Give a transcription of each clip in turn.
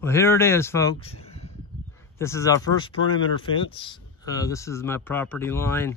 Well, here it is, folks. This is our first perimeter fence. Uh, this is my property line.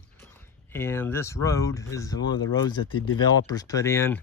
And this road is one of the roads that the developers put in.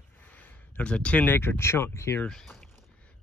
There's a 10 acre chunk here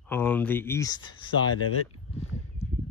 on the east side of it,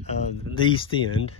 uh, the east end.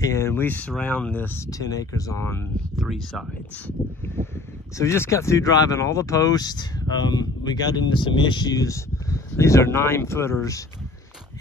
And we surround this 10 acres on three sides. So we just got through driving all the posts. Um, we got into some issues. These are nine footers.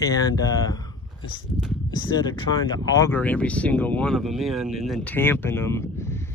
And uh, instead of trying to auger every single one of them in and then tamping them,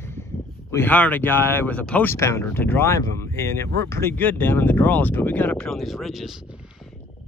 we hired a guy with a post pounder to drive them. And it worked pretty good down in the draws, but we got up here on these ridges.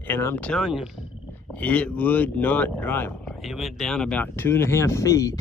And I'm telling you, it would not drive them. It went down about two and a half feet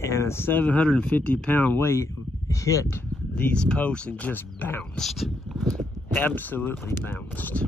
and a 750 pound weight hit these posts and just bounced. Absolutely bounced.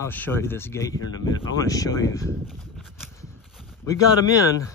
I'll show you this gate here in a minute. I want to show you. We got them in.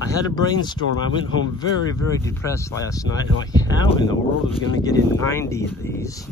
I had a brainstorm. I went home very, very depressed last night. I'm like, how in the world is going to get in 90 of these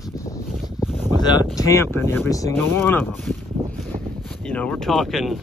without tamping every single one of them? You know, we're talking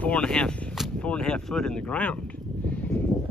four and a half, four and a half foot in the ground.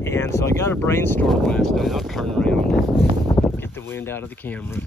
And so I got a brainstorm last night. I'll turn around, get the wind out of the camera.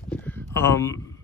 Um,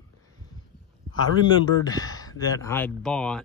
I remembered that I'd bought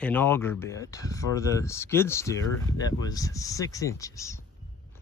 an auger bit for the skid steer that was six inches,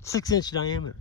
six inch diameter.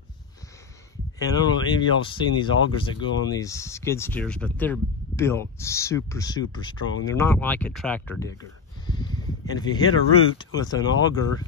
And I don't know if any of y'all have seen these augers that go on these skid steers, but they're built super, super strong. They're not like a tractor digger. And if you hit a root with an auger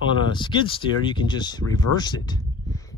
on a skid steer, you can just reverse it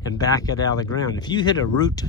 and back it out of the ground. If you hit a root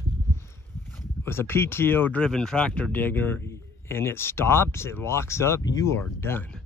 with a PTO driven tractor digger and it stops, it locks up, you are done.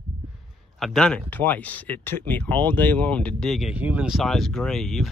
I've done it twice. It took me all day long to dig a human sized grave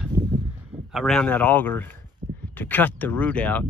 around that auger to cut the root out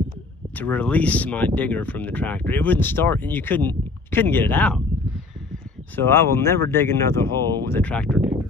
to release my digger from the tractor. It wouldn't start and you couldn't couldn't get it out. So I will never dig another hole with a tractor digger.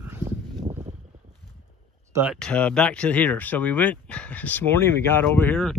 But uh, back to the here. So we went this morning, we got over here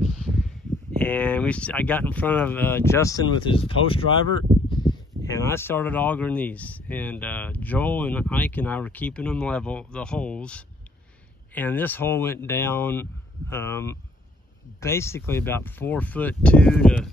and we I got in front of uh, Justin with his post driver and I started augering these and uh, Joel and Ike and I were keeping them level, the holes. And this hole went down um, basically about four foot two to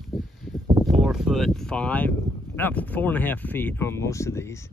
four foot five, about four and a half feet on most of these.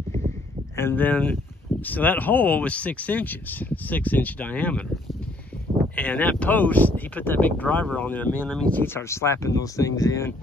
And then so that hole was six inches, six inch diameter. And that post, he put that big driver on there. Man, that means he started slapping those things in.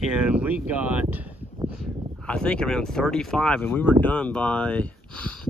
And we got, I think around 35 and we were done by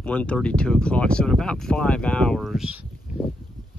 1.32 o'clock. So in about five hours,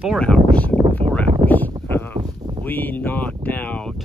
four hours, four hours, uh, we knocked out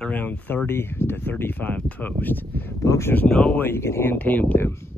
around 30 to 35 posts. Folks, there's no way you can hand tamp them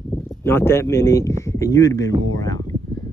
not that many, and you would have been wore out.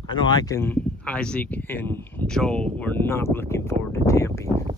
I know I can, Isaac and Joel were not looking forward to tamping.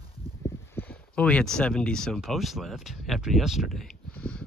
Well, we had 70 some posts left after yesterday.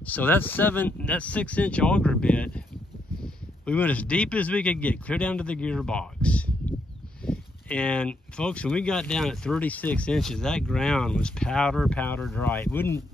So that seven, that six inch auger bit, we went as deep as we could get, clear down to the gearbox. And folks, when we got down at 36 inches, that ground was powder, powder dry. It wouldn't,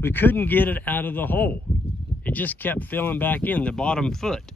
we couldn't get it out of the hole it just kept filling back in the bottom foot.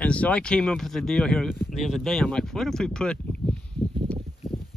And so I came up with a deal here the other day. I'm like, what if we put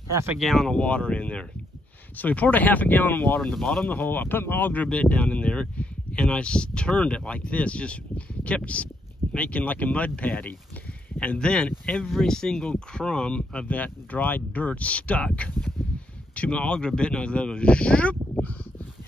half a gallon of water in there? So we poured a half a gallon of water in the bottom of the hole. I put my auger bit down in there and I turned it like this, just kept making like a mud patty. And then every single crumb of that dried dirt stuck to my auger bit and I was like,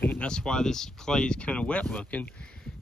and that's why this clay is kind of wet looking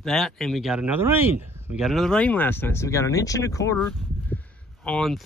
that and we got another rain. We got another rain last night. So we got an inch and a quarter on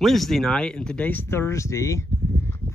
Wednesday night and today's Thursday,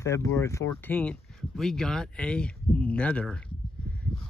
February 14th. We got another.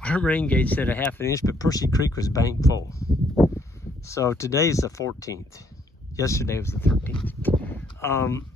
Our rain gauge said a half an inch, but Percy Creek was bank full. So today's the 14th. Yesterday was the 13th. Um,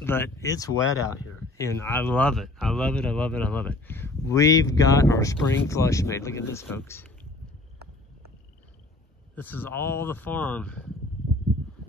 but it's wet out here and I love it. I love it. I love it. I love it. We've got our spring flush made. Look at this, folks. This is all the farm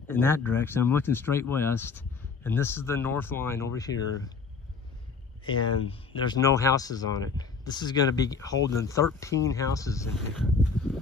in that direction. I'm looking straight west, and this is the north line over here, and there's no houses on it. This is gonna be holding 13 houses in here.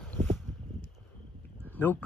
Nope.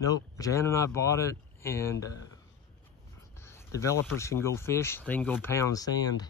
Nope, Jan and I bought it and uh, developers can go fish, they can go pound sand.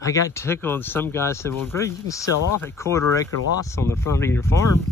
I got tickled. Some guy said, well, great, you can sell off at quarter acre lots on the front of your farm.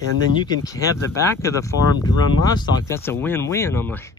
And then you can have the back of the farm to run livestock. That's a win-win. I'm like,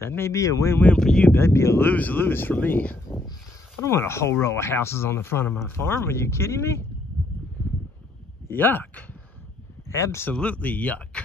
that may be a win-win for you. That'd be a lose-lose for me. I don't want a whole row of houses on the front of my farm. Are you kidding me? Yuck. Absolutely yuck.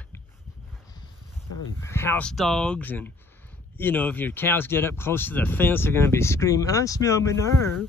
House dogs and you know, if your cows get up close to the fence, they're going to be screaming, I smell manure.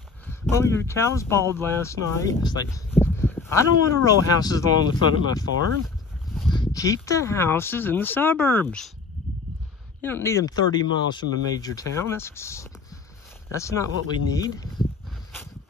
Oh, your cow's bald last night. It's like, I don't want to row houses along the front of my farm. Keep the houses in the suburbs. You don't need them 30 miles from a major town. That's, that's not what we need.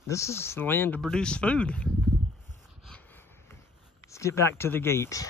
This is the land to produce food. Let's get back to the gate.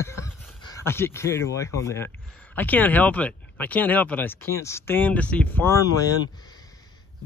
I get carried away on that. I can't help it. I can't help it. I can't stand to see farmland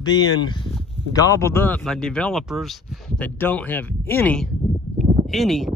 being gobbled up by developers that don't have any, any,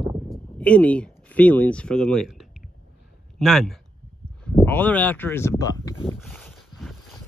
any feelings for the land. None. All they're after is a buck.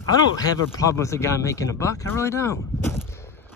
I don't have a problem with a guy making a buck. I really don't.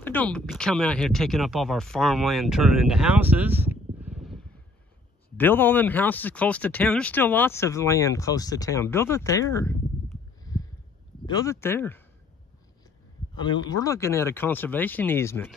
But don't coming out here taking up all of our farmland, and turning it into houses. Build all them houses close to town. There's still lots of land close to town. Build it there. Build it there. I mean, we're looking at a conservation easement.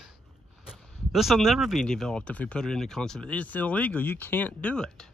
This will never be developed if we put it into conservation. It's illegal. You can't do it.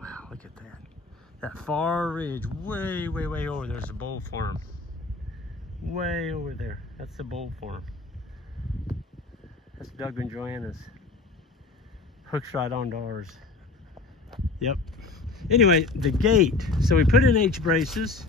Wow, look at that. That far ridge, way, way, way over there's a bull farm. Way over there. That's the bull farm. That's Doug and Joanna's hooks right onto ours. Yep. Anyway, the gate. So we put in H braces.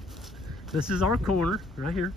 This is our corner right here.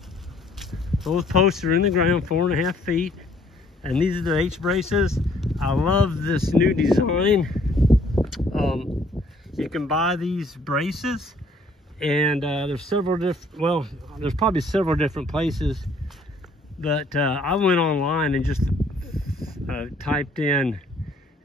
Both posts are in the ground, four and a half feet. And these are the H braces. I love this new design. Um, you can buy these braces and uh, there's several different, well, there's probably several different places. But uh, I went online and just uh, typed in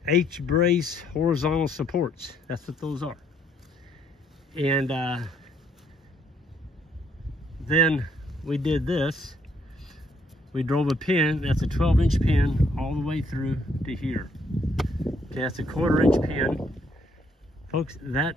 H-brace horizontal supports. That's what those are. And uh, then we did this. We drove a pin, that's a 12 inch pin, all the way through to here. Okay, that's a quarter inch pin. Folks, that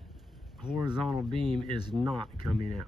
horizontal beam is not coming out.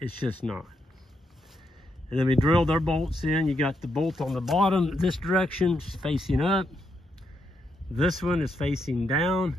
It's just not. And then we drilled our bolts in. You got the bolt on the bottom this direction, facing up. This one is facing down.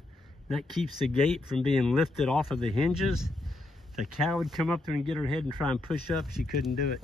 That keeps the gate from being lifted off of the hinges. If a cow would come up there and get her head and try and push up, she couldn't do it.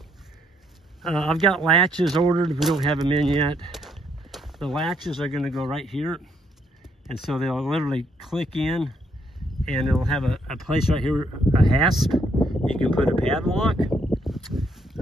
Uh, I've got latches ordered. We don't have them in yet. The latches are going to go right here. And so they'll literally click in and it'll have a, a place right here, a hasp. You can put a padlock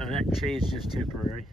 uh, that changed just temporary.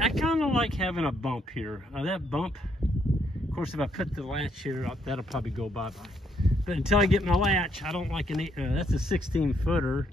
I kind of like having a bump here. Uh, that bump, of course, if I put the latch here, I'll, that'll probably go bye-bye. But until I get my latch, I don't like any, uh, that's a 16 footer.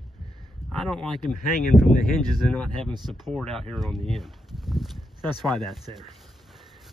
I don't like them hanging from the hinges and not having support out here on the end. So that's why that's there.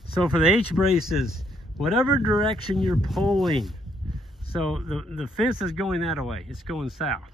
So for the H braces, whatever direction you're pulling, so the, the fence is going that way, it's going south.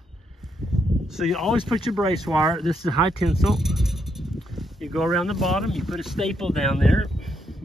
So you always put your brace wire. This is high tensile. You go around the bottom, you put a staple down there,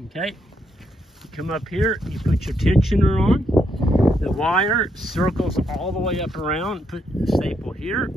okay? You come up here, you put your tensioner on. The wire circles all the way up around, put the staple here.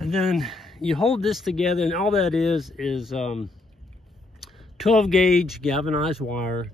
And then you hold this together and all that is, is um, 12 gauge galvanized wire.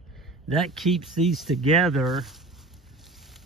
That keeps these together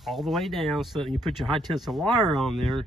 all the way down so that you put your high tensile wire on there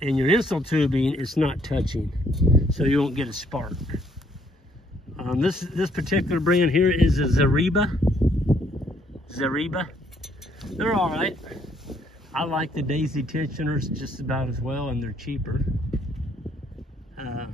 and your install tubing is not touching so you won't get a spark. Um, this this particular brand here is a Zareba. Zareba. They're all right. I like the Daisy tensioners just about as well and they're cheaper. Uh,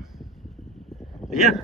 yeah,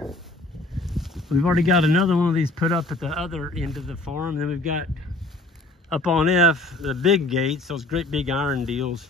we've already got another one of these put up at the other end of the farm. Then we've got up on F, the big gates, those great big iron deals.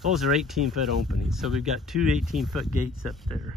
Those are 18 foot openings. So we've got two 18 foot gates up there.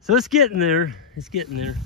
So it's getting there. It's getting there.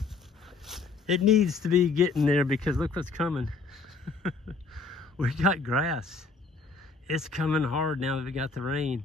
It needs to be getting there because look what's coming. we got grass. It's coming hard now that we got the rain.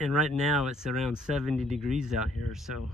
And right now it's around 70 degrees out here. So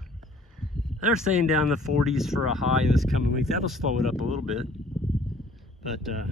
they're saying down the 40s for a high this coming week. That'll slow it up a little bit. But uh,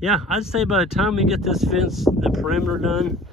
yeah, I'd say by the time we get this fence, the perimeter done,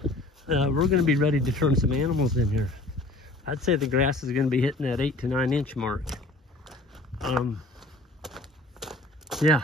uh, we're gonna be ready to turn some animals in here. I'd say the grass is gonna be hitting that eight to nine inch mark. Um, yeah.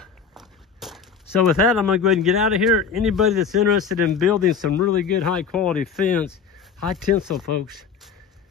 So with that, I'm gonna go ahead and get out of here. Anybody that's interested in building some really good high quality fence, high tensile folks,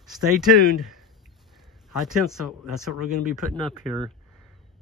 stay tuned. High tensile, that's what we're gonna be putting up here.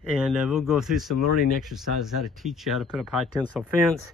And uh, we'll go through some learning exercises, how to teach you how to put up high tensile fence.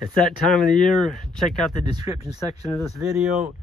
It's that time of the year. Check out the description section of this video.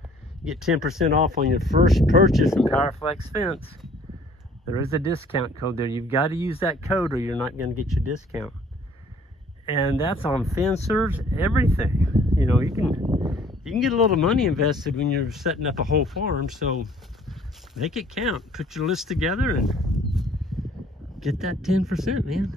Get 10% off on your first purchase from PowerFlex Fence. There is a discount code there. You've got to use that code or you're not going to get your discount. And that's on fencers, everything. You know, you can you can get a little money invested when you're setting up a whole farm. So make it count. Put your list together and get that 10%, man.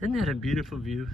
Isn't that a beautiful view?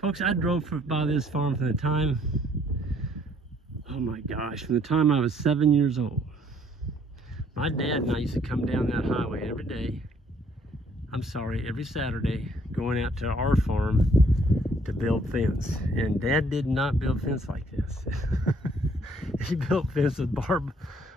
Folks, I drove for, by this farm from the time, oh my gosh, from the time I was seven years old. My dad and I used to come down that highway every day. I'm sorry, every Saturday, going out to our farm to build fence. And dad did not build fence like this. he built fence with barb,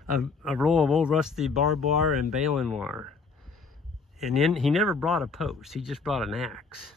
a, a row of old rusty barbed wire and baling wire. And then he never brought a post. He just brought an axe.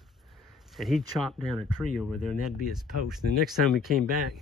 And he'd chop down a tree over there and that'd be his post. And the next time we came back,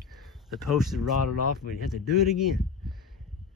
the post had rotted off and we had to do it again.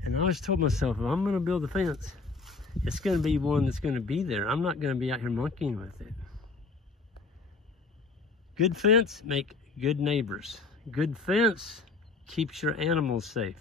And I always told myself, if I'm gonna build a fence, it's gonna be one that's gonna be there. I'm not gonna be out here monkeying with it. Good fence make good neighbors. Good fence keeps your animals safe.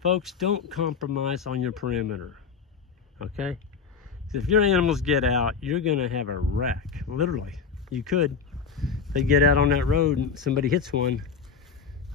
Folks, don't compromise on your perimeter, okay? If your animals get out, you're gonna have a wreck, literally. You could. If they get out on that road and somebody hits one,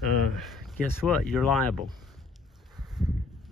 uh, guess what? You're liable.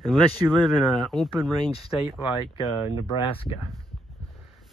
Unless you live in an open range state like uh, Nebraska.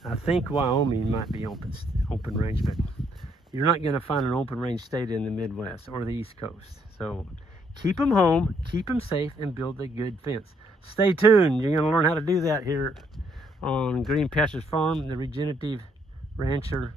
I think Wyoming might be open, open range, but you're not gonna find an open range state in the Midwest or the East Coast. So keep them home, keep them safe, and build a good fence. Stay tuned. You're going to learn how to do that here on Green Pastures Farm, the Regenerative Rancher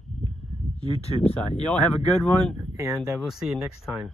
YouTube site. Y'all have a good one, and uh, we'll see you next time.